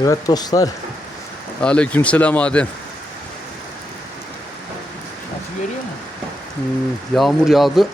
Evet dostlar. Aleykümselam Adem. Nasıl görüyor musun? Hmm, yağmur yağdı.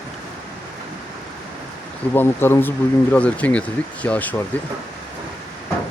Kurbanlıklarımızı bugün biraz erken getirdik. Yağış var diye.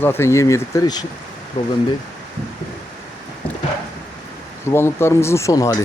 Zaten yem yedikleri için problem değil. Kurbanlıklarımızın son hali.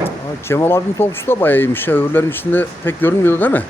Aa, Kemal abinin topsu da bayağı iyiymiş ya. Öbürlerin içinde pek görünmüyordu değil mi?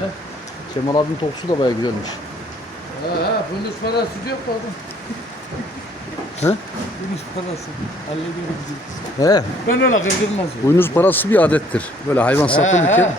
Evet. Kemal abinin topsu da bayağı güzelmiş. Ha parası yok oğlum. He? Bonus parası. Hallediyoruz biz. He. Ben öyle kırdırmaz. Boynuz parası bir adettir. Böyle hayvan satılırken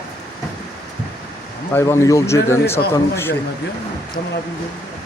hayvanı yolcu eden, satan şey.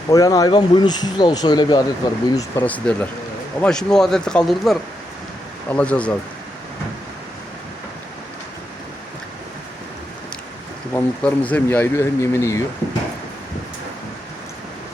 O yana hayvan boynuzsuz da olsa öyle bir adet var. Boynuz parası derler. Ama şimdi o adeti kaldırdılar. Alacağız abi. Kurbanlıklarımız hem yayılıyor hem yemini yiyor.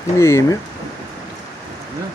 Niye yemiyor? Ne?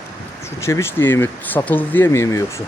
Şu çebiç diye yemiyor. Satıldı diye mi yemiyor yoksa?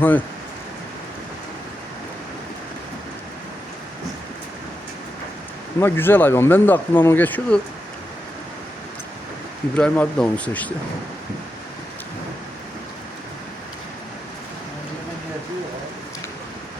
Hani Ama güzel hayvan. Ben de aklımdan o geçiyordu. İbrahim abi de onu seçti.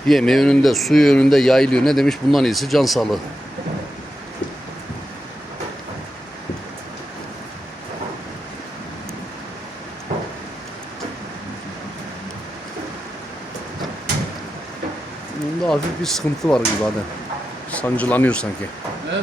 Yemeği önünde, suyu önünde yayılıyor. Ne demiş? Bundan iyisi can sağlığı. Bunda hafif bir sıkıntı var gibi Adem. Sancılanıyor sanki. Ne?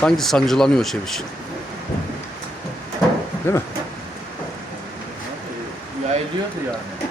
Sanki sancılanıyor çeviş. Değil mi? Yayılıyordu yani.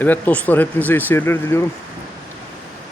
Evet dostlar hepinize iyi seyirler diliyorum.